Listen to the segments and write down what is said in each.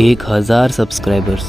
एक हजार सब्सक्राइबर्स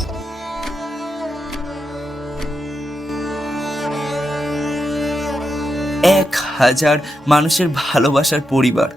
এক হাজার মানুষের ভালোবাসার পরিবার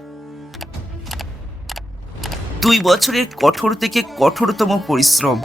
দুই বছরের কঠোর থেকে কঠোরতম পরিশ্রম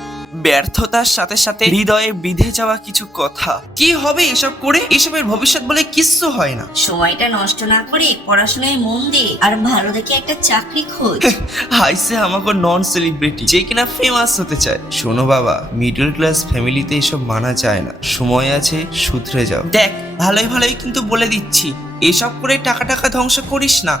ব্যর্থতার সাথে সাথে হৃদয়ে বিধে যাওয়া কিছু কথা। কি হবে এসব করে? এসবের ভবিষ্যৎ বলে কিচ্ছু হয় না। সময়টা নষ্ট না করে পড়াশোনায় মন দে আর ভালো দেখে একটা চাকরি খোঁজ। হাইসে আমাকে নন সেলিব্রিটি যে কিনা ফেমাস হতে চায়। শোনো বাবা মিডল ক্লাস ফ্যামিলিতে এসব মানা যায় না। সময় আছে শুধরে যাও। দেখ ভালোই ভালোই কিন্তু বলে দিচ্ছি এসব করে টাকা টাকা ধ্বংস করিস না।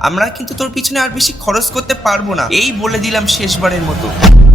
আমরা কিন্তু তোর পিছনে আর বেশি খরচ করতে পারব না। এই বলে দিলাম শেষবারের মতো।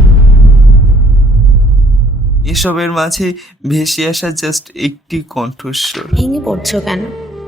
এসবের মাঝে ভেসে আসা জাস্ট একটি কণ্ঠস্বর। ভেঙে পড়ছো কেন?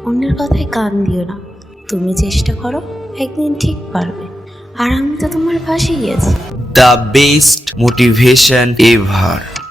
অন্যের কথায় কান দিও না। তুমি চেষ্টা করো একদিন ঠিক পারবে। আর আমি তো তোমার পাশে গিয়েছি দ্য বেস্ট মোটিভেশন এভার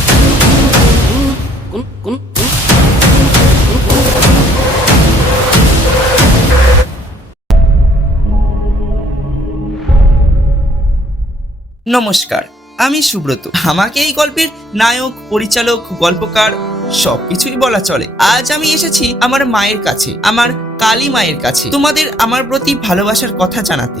নমস্কার, আমি সুব্রত। আমাকে এই গল্পের নায়ক, পরিচালক, গল্পকার সবকিছুই বলা চলে। আজ আমি এসেছি আমার মায়ের কাছে, আমার কালী মায়ের কাছে, তোমাদের আমার প্রতি ভালোবাসার কথা জানাতে।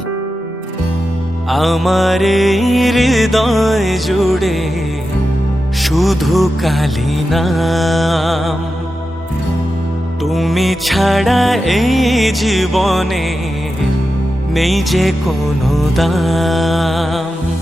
আমার হৃদয় জুড়ে শুধু কালী নাম। তুমি ছাড়া এই জীবনে নেই যে কোনো দাম।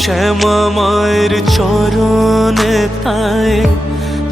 শ্যামামায়ের চরণে তাই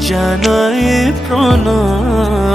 জানাই প্রণাম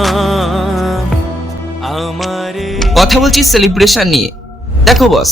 আমার এই কথা বলছি সেলিব্রেশন নিয়ে দেখো বস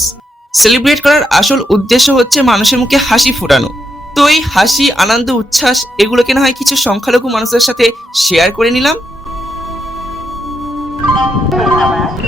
সেলিব্রেট করার আসল উদ্দেশ্য হচ্ছে মানুষের মুখে হাসি ফোটানো তো এই হাসি আনন্দ উচ্ছ্বাস এগুলোকে না হয় কিছু সংখ্যালঘু মানুষের সাথে শেয়ার করে নিলাম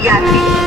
यात्री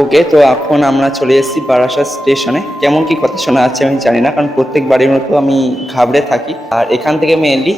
ওকে তো এখন আমরা চলে এসেছি বারাসাত স্টেশনে। কেমন কি কথা শোনা আছে আমি জানি না, কারণ প্রত্যেক বাড়ির মতো আমি ঘাবড়ে থাকি। আর এখান থেকে মেনলি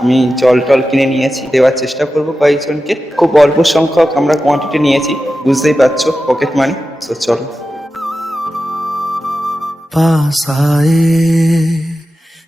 আমি জল টল কিনে নিয়েছি। দেওয়ার চেষ্টা করব কয়েকজনকে। খুব অল্প সংখ্যক আমরা কোয়ান্টিটি নিয়েছি, বুঝতেই পারছ পকেট মানি তো চলো।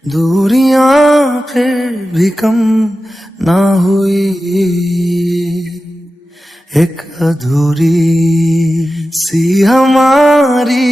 दूरियां फिर भी कम ना हुई एक अधूरी सी हमारी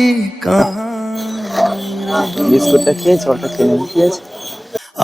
कहानी বিস্কুটটা খেয়ে জলটা কিনে ঠিক আছে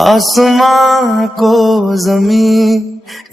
आसमां को जमीन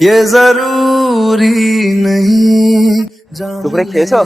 ये जरूरी नहीं जान দুপুরে খেয়েছো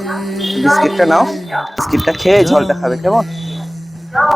বিস্কিটটা নাও বিস্কিটটা খেয়ে জলটা খাবে কেমন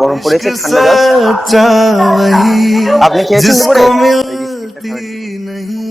গরম পড়েছে ঠান্ডা আপনি খেয়েছেন দুপুরে?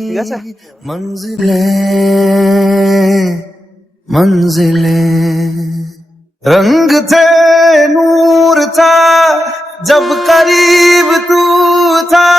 ঠিক আছে? মঞ্জিলে মঞ্জিলে রঙ থে নূর থা জব করিব তু থা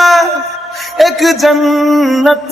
এক জন্নত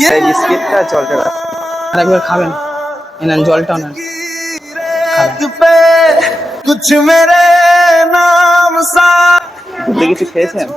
ये বিস্কিটটা জলটা আর একবার খাবেন। এনান জলটা না খাবেন। पे कुछ मेरे नाम सा দুপুরে কিছু খেয়েছেন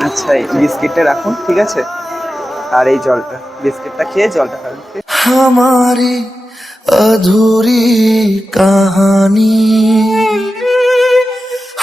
আচ্ছা এই বিস্কিটটা রাখুন ঠিক আছে আর এই জলটা বিস্কিটটা খেয়ে জলটা খাবেন हमारी अधूरी कहानी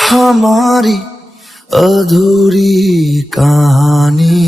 हमारी अधूरी कहानी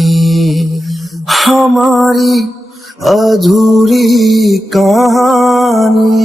हमारी অধুরি কাহানি।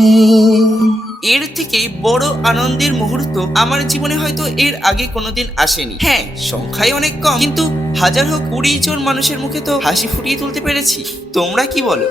এর থেকে বড় আনন্দের মুহূর্ত আমার জীবনে হয়তো এর আগে কোনোদিন আসেনি। হ্যাঁ সংখ্যাই অনেক কম, কিন্তু হাজার হোক কুড়ি জন মানুষের মুখে তো হাসি ফুটিয়ে তুলতে পেরেছি। তোমরা কি বলো?